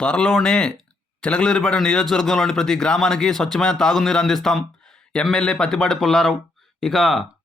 త్వరలోనే చిలకలూరిపేట నియోజకవర్గంలోని ప్రతి గ్రామానికి స్వచ్ఛమైన తాగునీరు అందిస్తాం. ఎమ్మెల్యే పత్తిపాటి పుల్లారావు. ఇక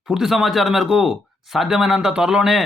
పూర్తి సమాచారం మేరకు సాధ్యమైనంత త్వరలోనే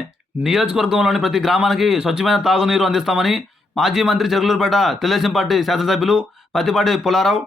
నియోజకవర్గంలోని ప్రతి గ్రామానికి స్వచ్ఛమైన తాగునీరు అందిస్తామని మాజీ మంత్రి చిలకలూరిపేట తెలుగుదేశం పార్టీ శాసనసభ్యులు పత్తిపాటి పుల్లారావు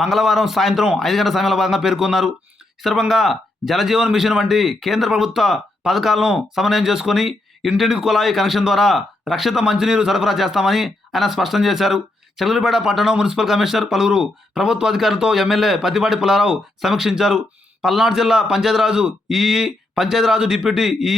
మంగళవారం సాయంత్రం ఐదు గంటల సమయంలో భాగంగా పేర్కొన్నారు. ఈ సందర్భంగా జలజీవన్ మిషన్ వంటి కేంద్ర ప్రభుత్వ పథకాలను సమన్వయం చేసుకొని ఇంటింటికి కుళాయి కనెక్షన్ ద్వారా రక్షిత మంచినీరు సరఫరా చేస్తామని ఆయన స్పష్టం చేశారు. చెల్లరిపేట పట్టణం మున్సిపల్ కమిషనర్ పలువురు ప్రభుత్వ అధికారులతో ఎమ్మెల్యే పత్తిపాటి పుల్లారావు సమీక్షించారు. పల్నాడు జిల్లా Panchayati Raj EE Panchayati Raj deputy E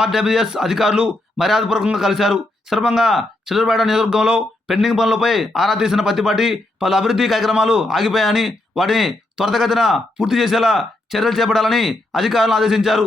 RWS అధికారులు మర్యాదపూర్వకంగా కలిశారు. సులభంగా చిల్లరపేట నియోజకవర్గంలో పెండింగ్ పనులపై ఆరా తీసిన పత్తిపాటి పలు అభివృద్ధి కార్యక్రమాలు ఆగిపోయాయని వాటిని త్వరితగతిన పూర్తి చేసేలా చర్యలు చేపట్టాలని అధికారులను ఆదేశించారు.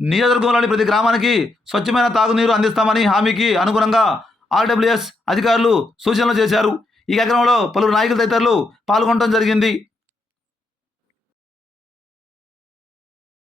నియోజకవర్గంలోని ప్రతి గ్రామానికి స్వచ్ఛమైన తాగునీరు అందిస్తామని హామీకి అనుగుణంగా ఆర్డబ్ల్యూఎస్ అధికారులు సూచనలు చేశారు. ఈ కార్యక్రమంలో పలువురు నాయకులు తదితరులు పాల్గొనడం జరిగింది.